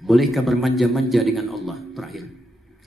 Bolehkah bermanja-manja dengan Allah? Terakhir.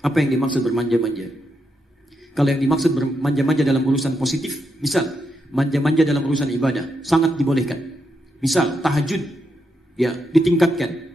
Apa yang dimaksud bermanja-manja? Kalau yang dimaksud bermanja-manja dalam urusan positif, misal manja-manja dalam urusan ibadah, sangat dibolehkan. Misal tahajud, ya ditingkatkan.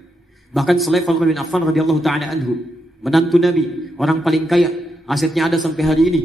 Bahkan selevel bin Affan radhiyallahu taala anhu, menantu Nabi, orang paling kaya, asetnya ada sampai hari ini,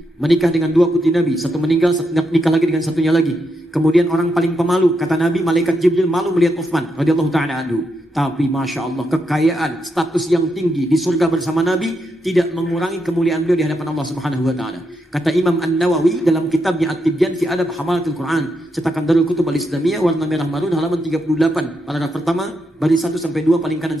menikah dengan dua putri Nabi, satu meninggal, satu nikah lagi dengan satunya lagi. Kemudian orang paling pemalu, kata Nabi, malaikat Jibril malu melihat Uthman radhiyallahu taala anhu. Tapi Masya Allah kekayaan, status yang tinggi di surga bersama Nabi tidak mengurangi kemuliaan beliau di hadapan Allah Subhanahu Wa Taala. Kata Imam An Nawawi dalam kitabnya At-Tibyan fi Adab Hamalatul Quran, cetakan Darul Kutub Al Islamiyah warna merah marun halaman 38, paragraf pertama baris 1 sampai 2 paling kanan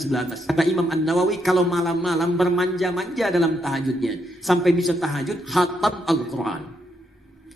sebelah atas. Kata Imam An Nawawi kalau malam-malam bermanja-manja dalam tahajudnya sampai bisa tahajud hatam Al-Quran.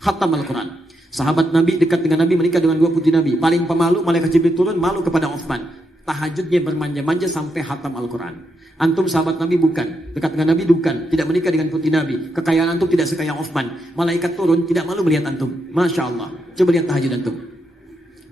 Hatam Al-Quran. Sahabat Nabi dekat dengan Nabi menikah dengan dua putri Nabi. Paling pemalu malaikat Jibril turun malu kepada Uthman tahajudnya bermanja-manja sampai hatam Al-Quran. Antum sahabat Nabi bukan, dekat dengan Nabi bukan, tidak menikah dengan putri Nabi. Kekayaan antum tidak sekaya Uthman. Malaikat turun tidak malu melihat antum. Masya Allah. Coba lihat tahajud antum.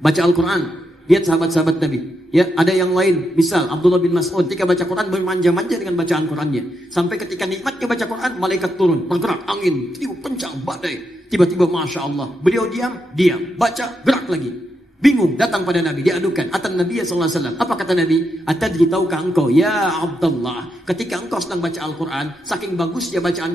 Baca Al-Quran, lihat sahabat-sahabat Nabi. Ya, ada yang lain, misal Abdullah bin Mas'ud ketika baca Quran bermanja-manja dengan bacaan Qurannya. Sampai ketika nikmatnya baca Quran, malaikat turun, bergerak angin, tiup kencang badai. Tiba-tiba Masya Allah, beliau diam, diam, baca, gerak lagi. Bingung datang pada Nabi, diadukan. Atan Nabi SAW. Apa kata Nabi? Atadri tahukah engkau? Ya Abdullah. Ketika engkau sedang baca Al-Quran, saking bagusnya bacaan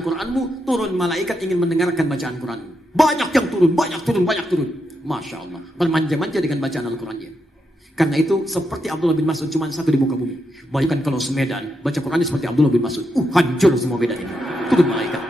Quranmu, turun malaikat ingin mendengarkan bacaan Quran. Banyak yang turun, banyak turun, banyak turun. Masya Allah. Bermanja-manja dengan bacaan Al-Qurannya. Karena itu seperti Abdullah bin Mas'ud cuma satu di muka bumi. Bayangkan kalau semedan baca Quran seperti Abdullah bin Mas'ud. Uh, hancur semua medan ini. Turun malaikat.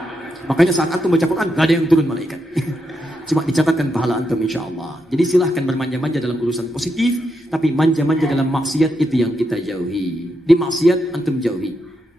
Makanya saat antum baca Quran, gak ada yang turun malaikat. Cuma dicatatkan pahala antum insya Allah. Jadi silahkan bermanja-manja dalam urusan positif, tapi manja-manja dalam maksiat itu yang kita jauhi. Di maksiat antum jauhi.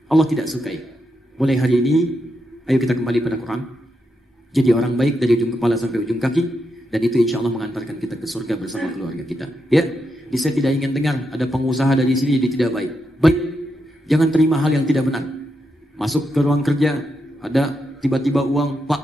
Allah tidak sukai. Mulai hari ini, ayo kita kembali pada Quran. Jadi orang baik dari ujung kepala sampai ujung kaki. Dan itu insya Allah mengantarkan kita ke surga bersama keluarga kita. Ya, jadi saya tidak ingin dengar ada pengusaha dari sini jadi tidak baik. Baik, jangan terima hal yang tidak benar. Masuk ke ruang kerja, ada tiba-tiba uang, Pak,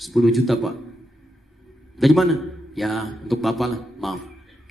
10 juta Pak dari mana? Ya untuk bapak lah, maaf.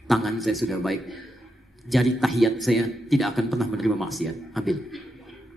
Tangan saya sudah baik. Jari tahiyat saya tidak akan pernah menerima maksiat. Ambil.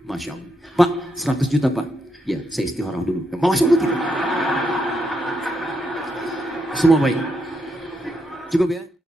Masya Allah. Pak, 100 juta pak. Ya, saya istiharah dulu. Ya, Masya Allah tidak. Semua baik. Cukup ya?